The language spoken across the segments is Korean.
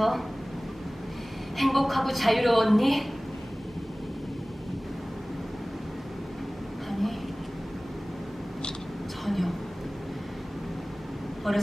그래서 행복하고 자유로웠니? 아니, 전혀.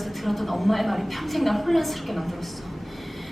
때 들었던 엄마의 말이 평생 날 혼란스럽게 만들었어.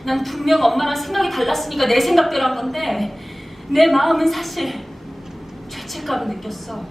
난 분명 엄마랑 생각이 달랐으니까 내 생각대로 한 건데 내 마음은 사실 죄책감을 느꼈어.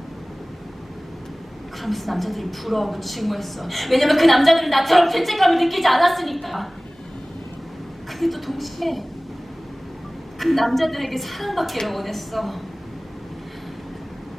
그러면서 남자들이 부러워하고 증오했어. 왜냐면 그 남자들은 나처럼 죄책감을 느끼지 않았으니까. 근데 또 동시에 그 남자들에게 사랑받기를 원했어.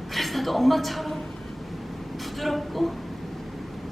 그래서 나도 엄마처럼 부드럽고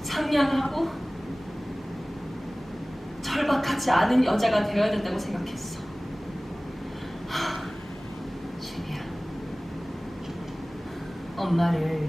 상냥하고 절박하지 않은 여자가 되어야 된다고 생각했어. 하, 주미야, 엄마를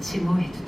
증오해도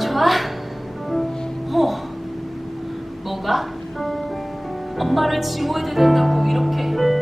좋아? 어. 뭐가? 엄마를 증오해도 된다고 이렇게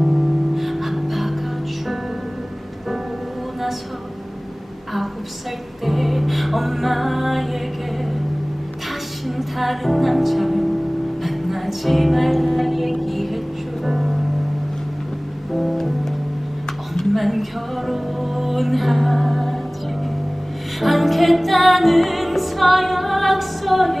않겠다는 서약서에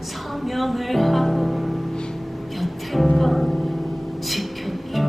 서명을 하고 여태껏 지켰죠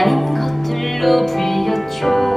아닌 것들로 불렸죠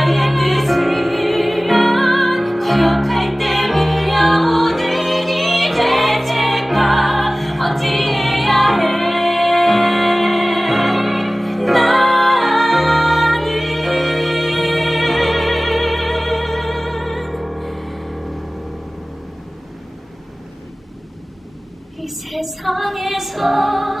세상에서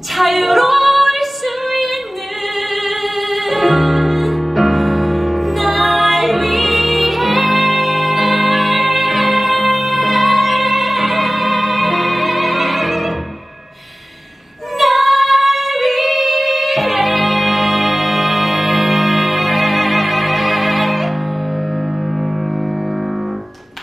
자유